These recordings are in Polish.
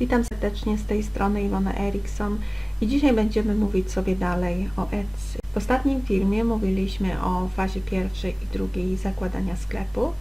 Witam serdecznie z tej strony Iwona Eriksson i dzisiaj będziemy mówić sobie dalej o Etsy. W ostatnim filmie mówiliśmy o fazie pierwszej i drugiej zakładania sklepu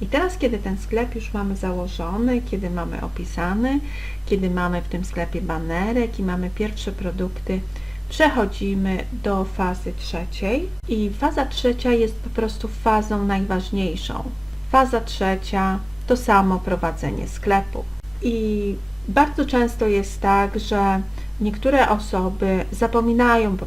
i teraz kiedy ten sklep już mamy założony, kiedy mamy opisany, kiedy mamy w tym sklepie banerek i mamy pierwsze produkty, przechodzimy do fazy trzeciej i faza trzecia jest po prostu fazą najważniejszą. Faza trzecia to samo prowadzenie sklepu. I bardzo często jest tak, że niektóre osoby zapominają po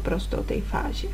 prostu o tej fazie.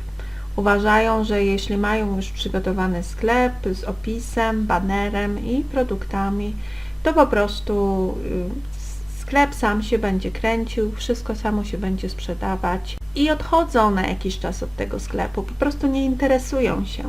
Uważają, że jeśli mają już przygotowany sklep z opisem, banerem i produktami, to po prostu y, sklep sam się będzie kręcił, wszystko samo się będzie sprzedawać i odchodzą na jakiś czas od tego sklepu, po prostu nie interesują się.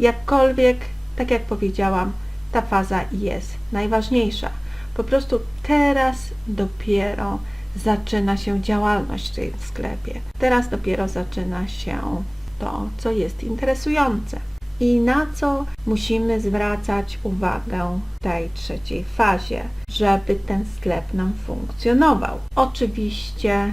Jakkolwiek, tak jak powiedziałam, ta faza jest najważniejsza. Po prostu teraz dopiero zaczyna się działalność w tym sklepie. Teraz dopiero zaczyna się to, co jest interesujące. I na co musimy zwracać uwagę w tej trzeciej fazie, żeby ten sklep nam funkcjonował? Oczywiście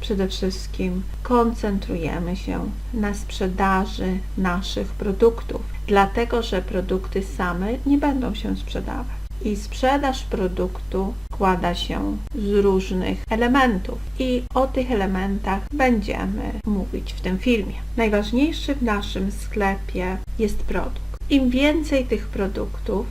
przede wszystkim koncentrujemy się na sprzedaży naszych produktów, dlatego że produkty same nie będą się sprzedawać i sprzedaż produktu składa się z różnych elementów i o tych elementach będziemy mówić w tym filmie. Najważniejszy w naszym sklepie jest produkt. Im więcej tych produktów,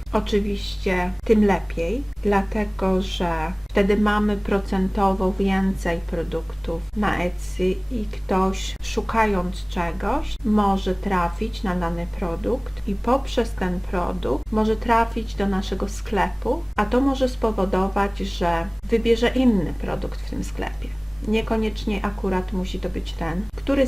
oczywiście, tym lepiej, dlatego że wtedy mamy procentowo więcej produktów na Etsy i ktoś szukając czegoś może trafić na dany produkt i poprzez ten produkt może trafić do naszego sklepu, a to może spowodować, że wybierze inny produkt w tym sklepie. Niekoniecznie akurat musi to być ten, który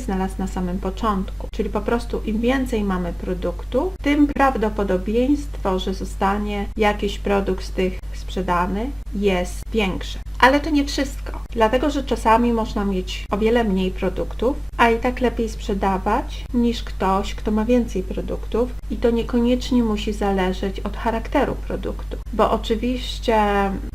znalazł na samym początku. Czyli po prostu im więcej mamy produktu, tym prawdopodobieństwo, że zostanie jakiś produkt z tych sprzedany jest większe. Ale to nie wszystko, dlatego że czasami można mieć o wiele mniej produktów, a i tak lepiej sprzedawać niż ktoś, kto ma więcej produktów i to niekoniecznie musi zależeć od charakteru produktu, bo oczywiście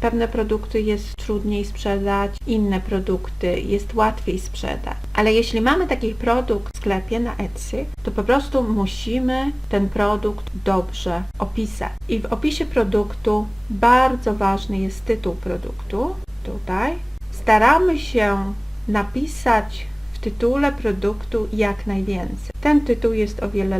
pewne produkty jest trudniej sprzedać, inne produkty jest łatwiej sprzedać, ale jeśli mamy taki produkt w sklepie na Etsy, to po prostu musimy ten produkt dobrze opisać. I w opisie produktu bardzo ważny jest tytuł produktu, tutaj. Staramy się napisać w tytule produktu jak najwięcej. Ten tytuł jest o wiele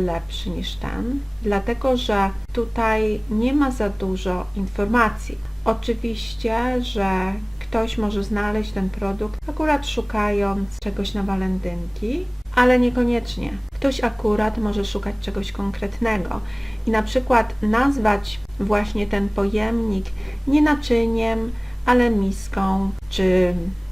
lepszy niż ten, dlatego że tutaj nie ma za dużo informacji. Oczywiście, że ktoś może znaleźć ten produkt akurat szukając czegoś na walentynki, ale niekoniecznie. Ktoś akurat może szukać czegoś konkretnego i na przykład nazwać właśnie ten pojemnik nie naczyniem, ale miską czy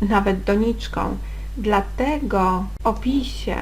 nawet doniczką. Dlatego w opisie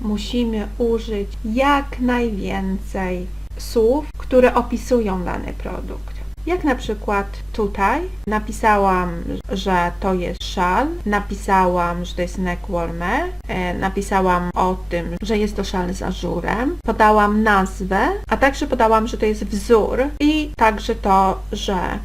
musimy użyć jak najwięcej słów, które opisują dany produkt. Jak na przykład tutaj napisałam, że to jest szal, napisałam, że to jest neck warmer, e, napisałam o tym, że jest to szal z ażurem, podałam nazwę, a także podałam, że to jest wzór i także to, że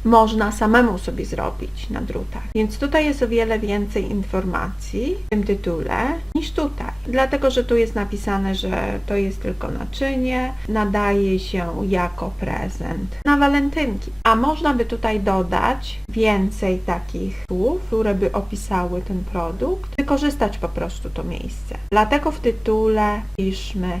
można samemu sobie zrobić na drutach. Więc tutaj jest o wiele więcej informacji w tym tytule niż tutaj. Dlatego, że tu jest napisane, że to jest tylko naczynie, nadaje się jako prezent na walentynki. A można by tutaj dodać więcej takich słów, które by opisały ten produkt, wykorzystać po prostu to miejsce. Dlatego w tytule piszmy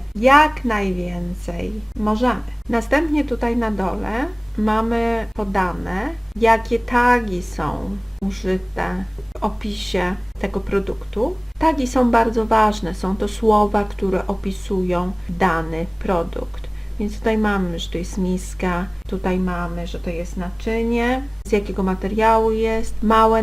jak najwięcej możemy. Następnie tutaj na dole mamy podane, jakie tagi są użyte w opisie tego produktu. Tagi są bardzo ważne, są to słowa, które opisują dany produkt. Więc tutaj mamy, że to jest miska, tutaj mamy, że to jest naczynie, z jakiego materiału jest, małe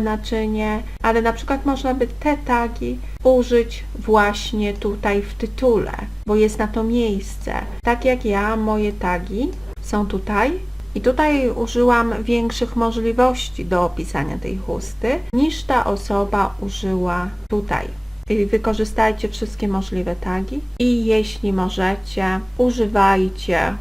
naczynie, ale na przykład można by te tagi użyć właśnie tutaj w tytule, bo jest na to miejsce. Tak jak ja, moje tagi są tutaj i tutaj użyłam większych możliwości do opisania tej chusty niż ta osoba użyła tutaj. Wykorzystajcie wszystkie możliwe tagi i jeśli możecie, używajcie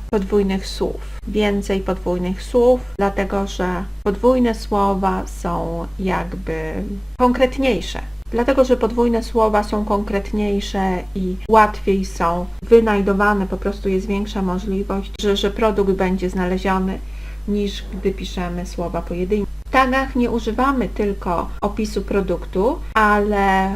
podwójnych słów. Więcej podwójnych słów, dlatego że podwójne słowa są jakby konkretniejsze. Dlatego, że podwójne słowa są konkretniejsze i łatwiej są wynajdowane, po prostu jest większa możliwość, że, że produkt będzie znaleziony niż gdy piszemy słowa pojedyncze. W tagach nie używamy tylko opisu produktu, ale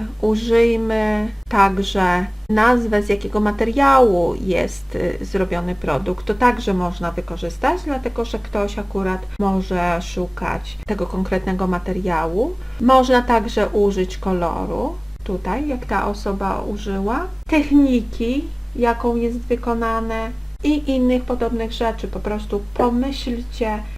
użyjmy także nazwę, z jakiego materiału jest y, zrobiony produkt. To także można wykorzystać, dlatego że ktoś akurat może szukać tego konkretnego materiału. Można także użyć koloru, tutaj, jak ta osoba użyła, techniki, jaką jest wykonane, i innych podobnych rzeczy. Po prostu pomyślcie,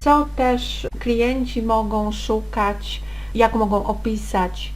co też klienci mogą szukać, jak mogą opisać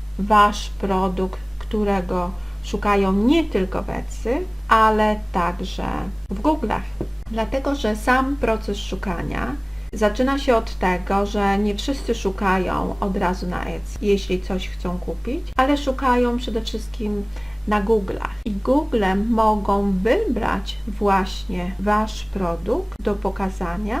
Wasz produkt, którego szukają nie tylko w Etsy, ale także w Google'ach. Dlatego, że sam proces szukania zaczyna się od tego, że nie wszyscy szukają od razu na Etsy, jeśli coś chcą kupić, ale szukają przede wszystkim na Google'ach. I Google mogą wybrać właśnie Wasz produkt do pokazania,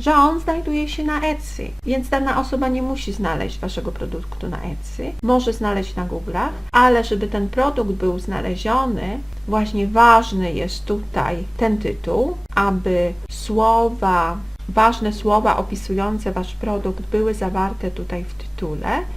że on znajduje się na Etsy. Więc dana osoba nie musi znaleźć Waszego produktu na Etsy, może znaleźć na Google'ach, ale żeby ten produkt był znaleziony, właśnie ważny jest tutaj ten tytuł, aby słowa ważne słowa opisujące Wasz produkt były zawarte tutaj w tytule,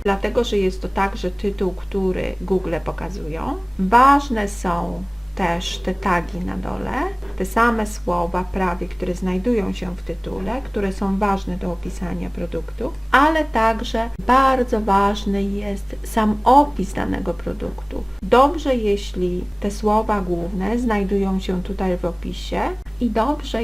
dlatego że jest to także tytuł, który Google pokazują. Ważne są też te tagi na dole, te same słowa prawie, które znajdują się w tytule, które są ważne do opisania produktu, ale także bardzo ważny jest sam opis danego produktu. Dobrze, jeśli te słowa główne znajdują się tutaj w opisie i dobrze,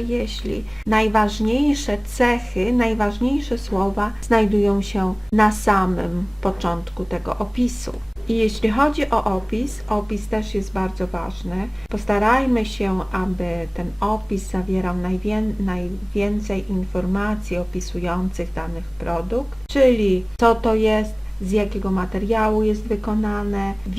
jeśli najważniejsze cechy, najważniejsze słowa znajdują się na samym początku tego opisu. I jeśli chodzi o opis, opis też jest bardzo ważny. Postarajmy się, aby ten opis zawierał najwię najwięcej informacji opisujących danych produkt, czyli co to jest, z jakiego materiału jest wykonane, w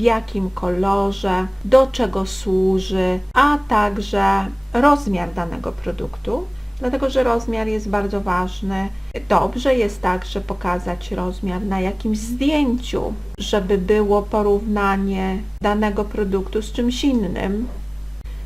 jakim kolorze, do czego służy, a także rozmiar danego produktu dlatego że rozmiar jest bardzo ważny. Dobrze jest także pokazać rozmiar na jakimś zdjęciu, żeby było porównanie danego produktu z czymś innym.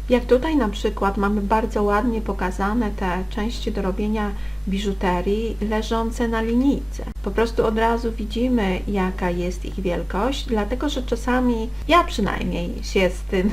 Jak tutaj na przykład mamy bardzo ładnie pokazane te części do robienia biżuterii leżące na linijce. Po prostu od razu widzimy jaka jest ich wielkość, dlatego że czasami ja przynajmniej się z tym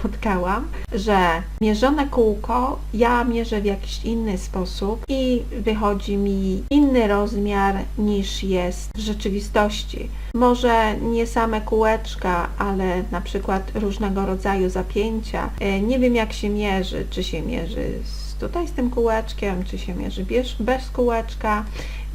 spotkałam, że mierzone kółko ja mierzę w jakiś inny sposób i wychodzi mi inny rozmiar niż jest w rzeczywistości. Może nie same kółeczka, ale na przykład różnego rodzaju zapięcia. E, nie wiem jak się mierzy, czy się mierzy tutaj z tym kółeczkiem, czy się mierzy bez, bez kółeczka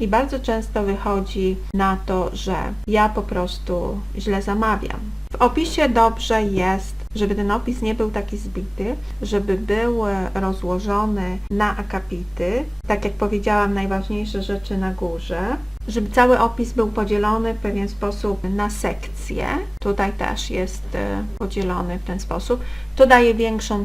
i bardzo często wychodzi na to, że ja po prostu źle zamawiam. W opisie dobrze jest żeby ten opis nie był taki zbity, żeby był e, rozłożony na akapity, tak jak powiedziałam, najważniejsze rzeczy na górze, żeby cały opis był podzielony w pewien sposób na sekcje. Tutaj też jest e, podzielony w ten sposób. To daje większą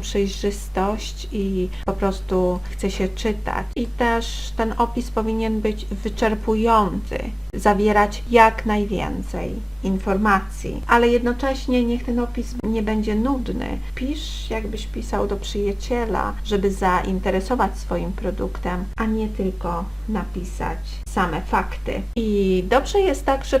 przejrzystość i po prostu chce się czytać. I też ten opis powinien być wyczerpujący, zawierać jak najwięcej informacji, ale jednocześnie niech ten opis nie będzie nudny. Pisz, jakbyś pisał do przyjaciela, żeby zainteresować swoim produktem, a nie tylko napisać same fakty. I dobrze jest także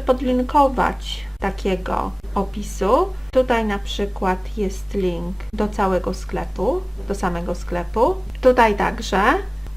podlinkować takiego opisu. Tutaj na przykład jest link do całego sklepu, do samego sklepu. Tutaj także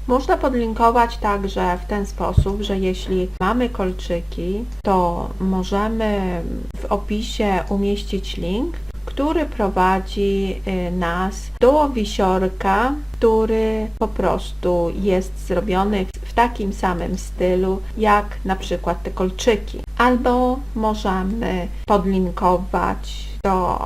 można podlinkować także w ten sposób, że jeśli mamy kolczyki, to możemy w opisie umieścić link, który prowadzi y, nas do wisiorka, który po prostu jest zrobiony takim samym stylu jak na przykład te kolczyki. Albo możemy podlinkować do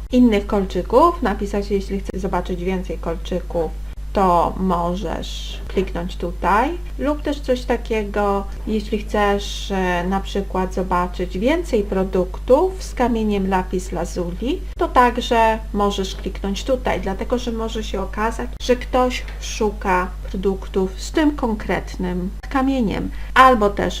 innych kolczyków, napisać jeśli chcecie zobaczyć więcej kolczyków to możesz kliknąć tutaj lub też coś takiego, jeśli chcesz e, na przykład zobaczyć więcej produktów z kamieniem lapis lazuli, to także możesz kliknąć tutaj, dlatego że może się okazać, że ktoś szuka produktów z tym konkretnym kamieniem, albo też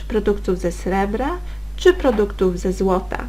produktów ze srebra, czy produktów ze złota.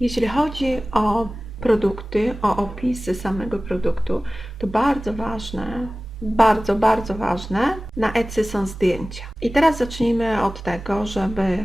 Jeśli chodzi o produkty, o opisy samego produktu, to bardzo ważne, bardzo, bardzo ważne na Etsy są zdjęcia. I teraz zacznijmy od tego, żeby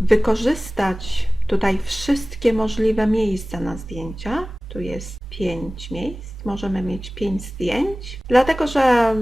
wykorzystać tutaj wszystkie możliwe miejsca na zdjęcia. Tu jest 5 miejsc, możemy mieć 5 zdjęć, dlatego że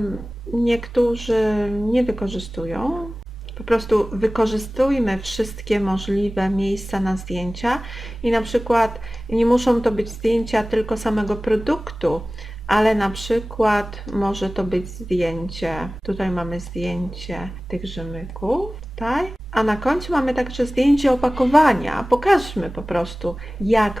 niektórzy nie wykorzystują po prostu wykorzystujmy wszystkie możliwe miejsca na zdjęcia i na przykład nie muszą to być zdjęcia tylko samego produktu, ale na przykład może to być zdjęcie, tutaj mamy zdjęcie tych rzemyków, tutaj, a na końcu mamy także zdjęcie opakowania. Pokażmy po prostu, jak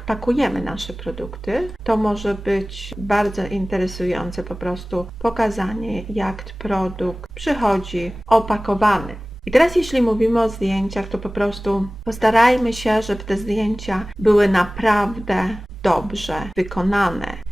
pakujemy nasze produkty. To może być bardzo interesujące po prostu pokazanie, jak produkt przychodzi opakowany. I teraz jeśli mówimy o zdjęciach, to po prostu postarajmy się, żeby te zdjęcia były naprawdę dobrze wykonane.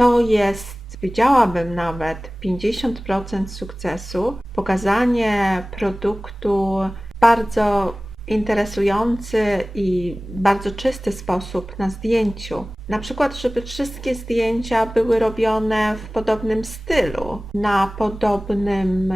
To jest, powiedziałabym nawet, 50% sukcesu. Pokazanie produktu bardzo interesujący i bardzo czysty sposób na zdjęciu. Na przykład, żeby wszystkie zdjęcia były robione w podobnym stylu, na podobnym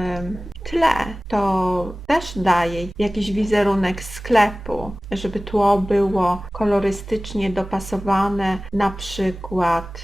tle. To też daje jakiś wizerunek sklepu, żeby tło było kolorystycznie dopasowane, na przykład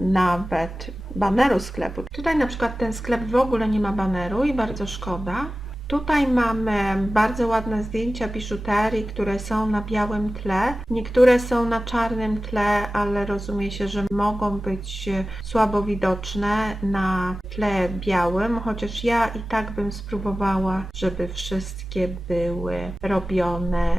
nawet baneru sklepu. Tutaj na przykład ten sklep w ogóle nie ma baneru i bardzo szkoda, Tutaj mamy bardzo ładne zdjęcia biżuterii, które są na białym tle. Niektóre są na czarnym tle, ale rozumie się, że mogą być słabo widoczne na tle białym, chociaż ja i tak bym spróbowała, żeby wszystkie były robione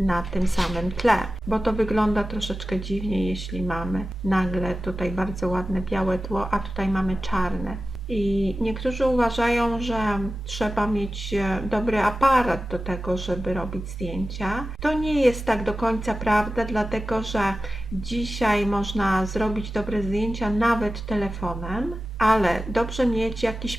na tym samym tle, bo to wygląda troszeczkę dziwnie, jeśli mamy nagle tutaj bardzo ładne białe tło, a tutaj mamy czarne. I niektórzy uważają, że trzeba mieć e, dobry aparat do tego, żeby robić zdjęcia. To nie jest tak do końca prawda, dlatego że dzisiaj można zrobić dobre zdjęcia nawet telefonem, ale dobrze mieć jakiś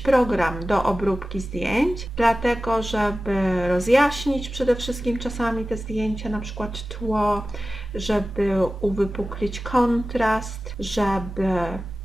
program do obróbki zdjęć, dlatego żeby rozjaśnić przede wszystkim czasami te zdjęcia, na przykład tło, żeby uwypuklić kontrast, żeby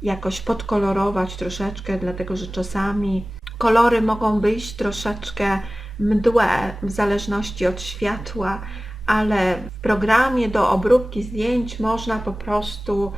jakoś podkolorować troszeczkę, dlatego że czasami kolory mogą być troszeczkę mdłe w zależności od światła, ale w programie do obróbki zdjęć można po prostu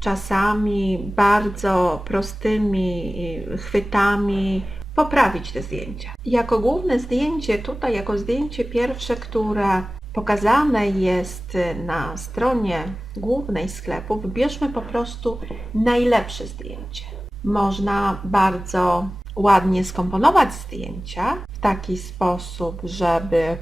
czasami bardzo prostymi chwytami poprawić te zdjęcia. Jako główne zdjęcie tutaj, jako zdjęcie pierwsze, które pokazane jest na stronie głównej sklepu, wybierzmy po prostu najlepsze zdjęcie. Można bardzo ładnie skomponować zdjęcia w taki sposób, żeby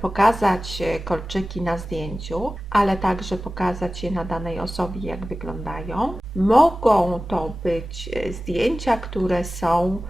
pokazać kolczyki na zdjęciu, ale także pokazać je na danej osobie, jak wyglądają. Mogą to być zdjęcia, które są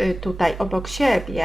y, tutaj obok siebie,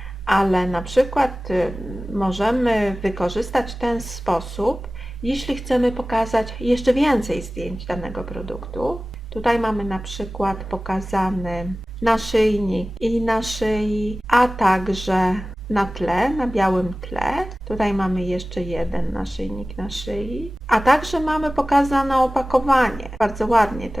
ale na przykład y, możemy wykorzystać ten sposób, jeśli chcemy pokazać jeszcze więcej zdjęć danego produktu. Tutaj mamy na przykład pokazany naszyjnik i na szyi, a także na tle, na białym tle. Tutaj mamy jeszcze jeden naszyjnik na szyi, a także mamy pokazane opakowanie. Bardzo ładnie to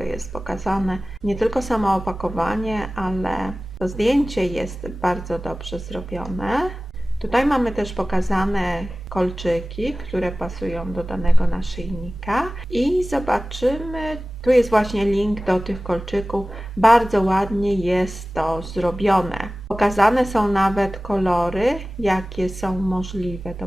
jest pokazane, nie tylko samo opakowanie, ale to zdjęcie jest bardzo dobrze zrobione. Tutaj mamy też pokazane kolczyki, które pasują do danego naszyjnika i zobaczymy, tu jest właśnie link do tych kolczyków. Bardzo ładnie jest to zrobione. Pokazane są nawet kolory, jakie są możliwe do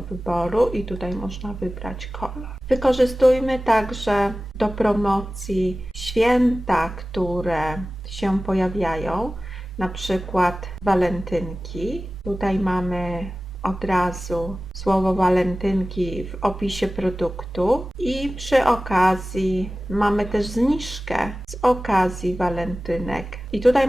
wyboru i tutaj można wybrać kolor. Wykorzystujmy także do promocji święta, które się pojawiają na przykład walentynki. Tutaj mamy od razu słowo walentynki w opisie produktu i przy okazji mamy też zniżkę z okazji walentynek. I tutaj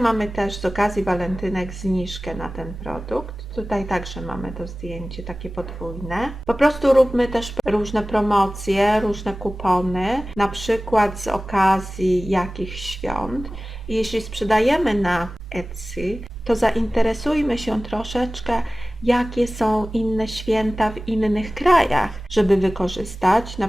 mamy też z okazji walentynek zniżkę na ten produkt. Tutaj także mamy to zdjęcie takie podwójne. Po prostu róbmy też różne promocje, różne kupony, na przykład z okazji jakichś świąt. Jeśli sprzedajemy na Etsy, to zainteresujmy się troszeczkę, jakie są inne święta w innych krajach, żeby wykorzystać. Na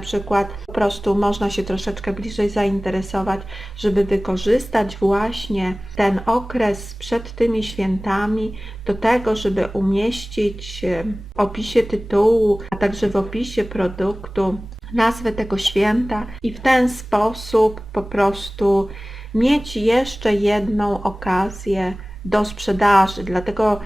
przykład po prostu można się troszeczkę bliżej zainteresować, żeby wykorzystać właśnie ten okres przed tymi świętami do tego, żeby umieścić e, w opisie tytułu, a także w opisie produktu nazwę tego święta i w ten sposób po prostu mieć jeszcze jedną okazję do sprzedaży. Dlatego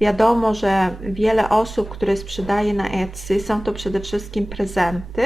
wiadomo, że wiele osób, które sprzedaje na Etsy, są to przede wszystkim prezenty,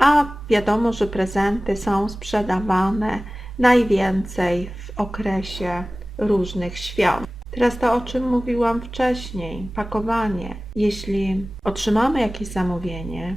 a wiadomo, że prezenty są sprzedawane najwięcej w okresie różnych świąt. Teraz to, o czym mówiłam wcześniej, pakowanie. Jeśli otrzymamy jakieś zamówienie,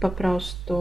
po prostu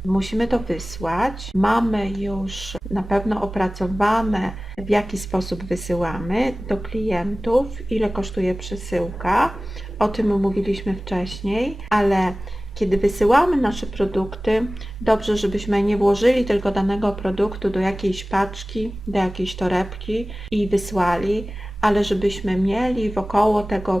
musimy to wysłać. Mamy już na pewno opracowane, w jaki sposób wysyłamy do klientów, ile kosztuje przesyłka. O tym mówiliśmy wcześniej, ale kiedy wysyłamy nasze produkty, dobrze, żebyśmy nie włożyli tylko danego produktu do jakiejś paczki, do jakiejś torebki i wysłali, ale żebyśmy mieli wokoło tego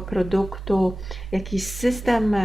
produktu jakiś system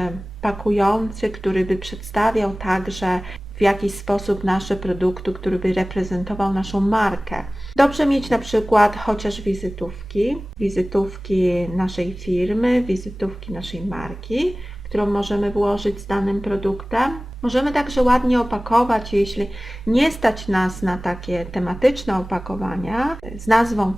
pakujący, który by przedstawiał także w jakiś sposób nasze produkty, który by reprezentował naszą markę. Dobrze mieć na przykład chociaż wizytówki, wizytówki naszej firmy, wizytówki naszej marki, którą możemy włożyć z danym produktem. Możemy także ładnie opakować, jeśli nie stać nas na takie tematyczne opakowania z nazwą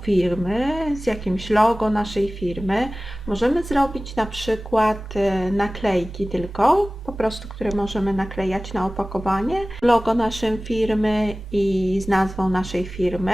firmy, z jakimś logo naszej firmy. Możemy zrobić na przykład e, naklejki tylko, po prostu, które możemy naklejać na opakowanie, logo naszej firmy i z nazwą naszej firmy.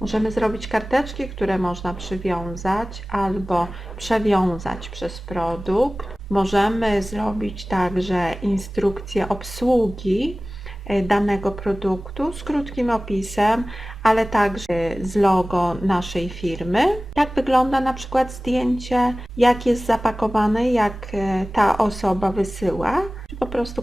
Możemy zrobić karteczki, które można przywiązać albo przewiązać przez produkt. Możemy zrobić także instrukcję obsługi e, danego produktu z krótkim opisem, ale także z logo naszej firmy. Jak wygląda na przykład zdjęcie, jak jest zapakowane, jak e, ta osoba wysyła. Po prostu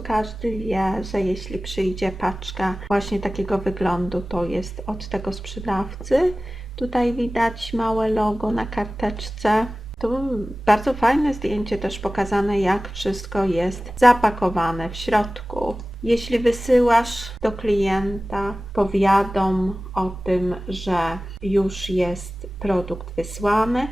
każdy wie, że jeśli przyjdzie paczka właśnie takiego wyglądu, to jest od tego sprzedawcy. Tutaj widać małe logo na karteczce. To bardzo fajne zdjęcie też pokazane, jak wszystko jest zapakowane w środku. Jeśli wysyłasz do klienta, powiadom o tym, że już jest produkt wysłany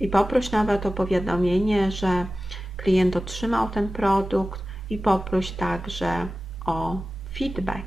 i poproś nawet o powiadomienie, że klient otrzymał ten produkt i poproś także o feedback.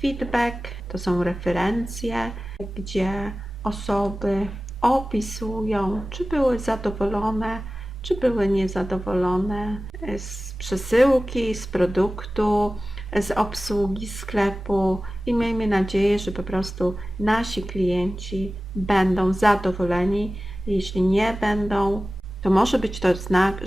Feedback to są referencje, gdzie osoby opisują, czy były zadowolone, czy były niezadowolone z przesyłki, z produktu, z obsługi sklepu i miejmy nadzieję, że po prostu nasi klienci będą zadowoleni. Jeśli nie będą, to może być to znak,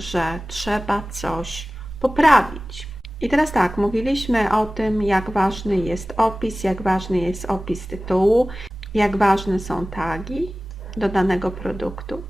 że trzeba coś poprawić. I teraz tak, mówiliśmy o tym, jak ważny jest opis, jak ważny jest opis tytułu, jak ważne są tagi do danego produktu,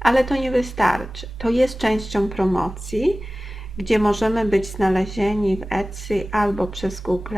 ale to nie wystarczy. To jest częścią promocji, gdzie możemy być znalezieni w Etsy albo przez Google,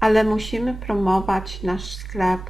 ale musimy promować nasz sklep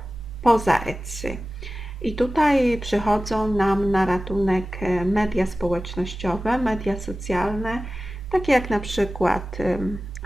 poza Etsy. I tutaj przychodzą nam na ratunek media społecznościowe, media socjalne, takie jak na przykład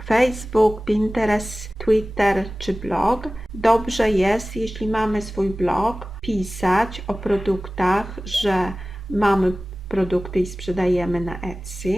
Facebook, Pinterest, Twitter czy blog. Dobrze jest, jeśli mamy swój blog, pisać o produktach, że mamy produkty i sprzedajemy na Etsy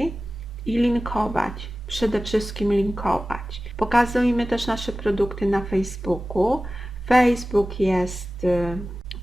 i linkować. Przede wszystkim linkować. Pokazujmy też nasze produkty na Facebooku. Facebook jest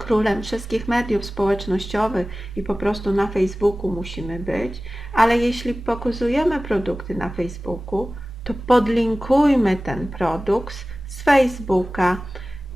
królem wszystkich mediów społecznościowych i po prostu na Facebooku musimy być, ale jeśli pokazujemy produkty na Facebooku, to podlinkujmy ten produkt z Facebooka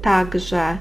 także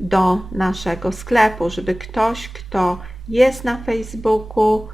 do naszego sklepu, żeby ktoś, kto jest na Facebooku,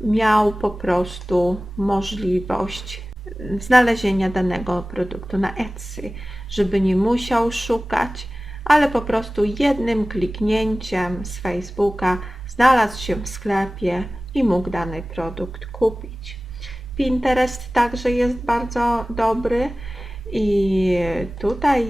miał po prostu możliwość znalezienia danego produktu na Etsy, żeby nie musiał szukać, ale po prostu jednym kliknięciem z Facebooka znalazł się w sklepie i mógł dany produkt kupić. Pinterest także jest bardzo dobry i tutaj,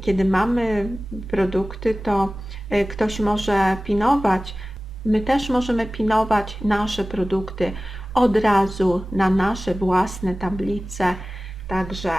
kiedy mamy produkty, to y, ktoś może pinować. My też możemy pinować nasze produkty od razu na nasze własne tablice. Także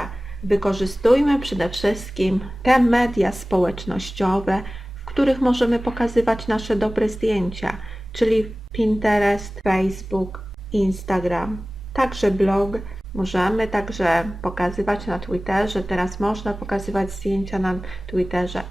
wykorzystujmy przede wszystkim te media społecznościowe, w których możemy pokazywać nasze dobre zdjęcia, czyli Pinterest, Facebook, Instagram, także blog. Możemy także pokazywać na Twitterze. Teraz można pokazywać zdjęcia na Twitterze.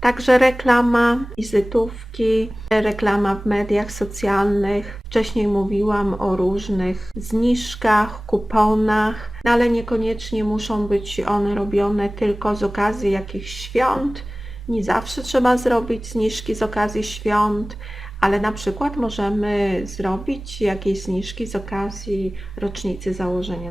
Także reklama, wizytówki, reklama w mediach socjalnych. Wcześniej mówiłam o różnych zniżkach, kuponach, no ale niekoniecznie muszą być one robione tylko z okazji jakichś świąt. Nie zawsze trzeba zrobić zniżki z okazji świąt, ale na przykład możemy zrobić jakieś zniżki z okazji rocznicy założenia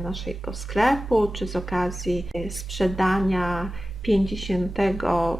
naszego sklepu, czy z okazji e, sprzedania 50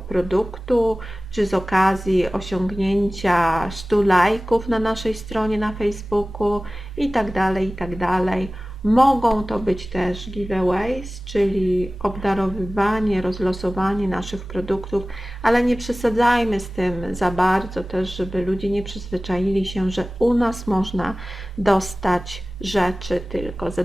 produktu, czy z okazji osiągnięcia 100 lajków na naszej stronie na Facebooku i tak dalej, i tak dalej. Mogą to być też giveaways, czyli obdarowywanie, rozlosowanie naszych produktów, ale nie przesadzajmy z tym za bardzo też, żeby ludzie nie przyzwyczaili się, że u nas można dostać rzeczy tylko za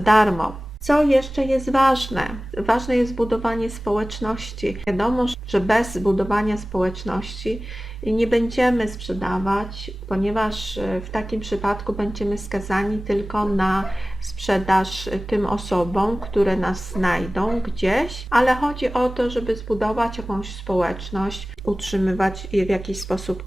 darmo. Co jeszcze jest ważne? Ważne jest budowanie społeczności. Wiadomo, że bez zbudowania społeczności nie będziemy sprzedawać, ponieważ e, w takim przypadku będziemy skazani tylko na sprzedaż tym osobom, które nas znajdą gdzieś, ale chodzi o to, żeby zbudować jakąś społeczność, utrzymywać w jakiś sposób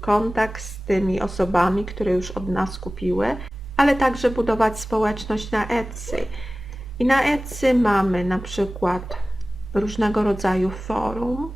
kontakt z tymi osobami, które już od nas kupiły, ale także budować społeczność na Etsy. I na Etsy mamy na przykład różnego rodzaju forum,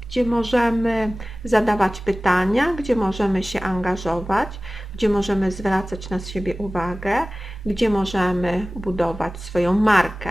gdzie możemy zadawać pytania, gdzie możemy się angażować, gdzie możemy zwracać na siebie uwagę, gdzie możemy budować swoją markę.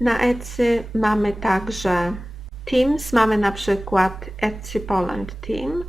Na Etsy mamy także Teams, mamy na przykład Etsy Poland Team,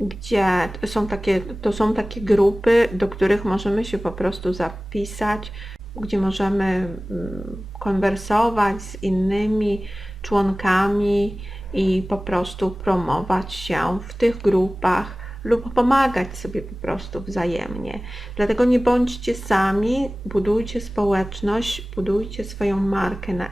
gdzie są takie, to są takie grupy, do których możemy się po prostu zapisać, gdzie możemy mm, konwersować z innymi członkami i po prostu promować się w tych grupach lub pomagać sobie po prostu wzajemnie. Dlatego nie bądźcie sami, budujcie społeczność, budujcie swoją markę na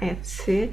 Etsy.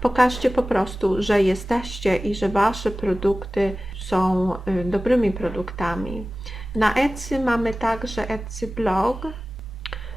Pokażcie po prostu, że jesteście i że Wasze produkty są y, dobrymi produktami. Na Etsy mamy także Etsy Blog,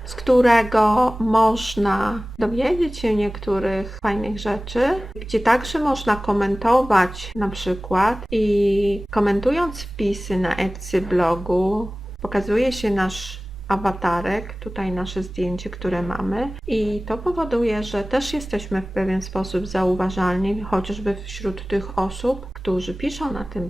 z którego można dowiedzieć się niektórych fajnych rzeczy, gdzie także można komentować na przykład i komentując wpisy na Etsy blogu pokazuje się nasz awatarek, tutaj nasze zdjęcie, które mamy i to powoduje, że też jesteśmy w pewien sposób zauważalni, chociażby wśród tych osób, którzy piszą na tym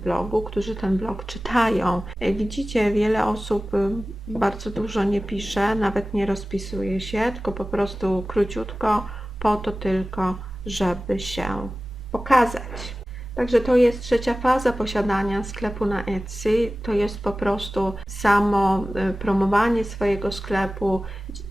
blogu, którzy ten blog czytają. Widzicie, wiele osób y, bardzo dużo nie pisze, nawet nie rozpisuje się, tylko po prostu króciutko, po to tylko, żeby się pokazać. Także to jest trzecia faza posiadania sklepu na Etsy. To jest po prostu samo y, promowanie swojego sklepu,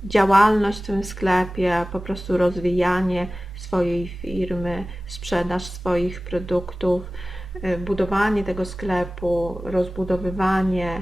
działalność w tym sklepie, po prostu rozwijanie swojej firmy, sprzedaż swoich produktów, y, budowanie tego sklepu, rozbudowywanie,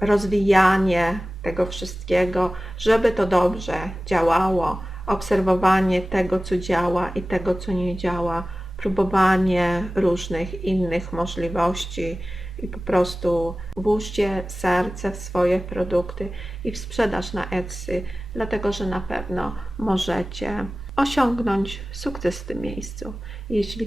rozwijanie tego wszystkiego, żeby to dobrze działało, obserwowanie tego, co działa i tego, co nie działa. Próbowanie różnych innych możliwości. I po prostu włóżcie serce w swoje produkty i w sprzedaż na Etsy, dlatego że na pewno możecie osiągnąć sukces w tym miejscu, jeśli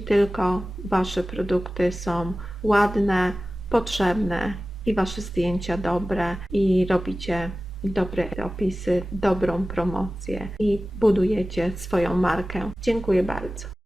tylko Wasze produkty są ładne, potrzebne i Wasze zdjęcia dobre i robicie dobre opisy, dobrą promocję i budujecie swoją markę. Dziękuję bardzo.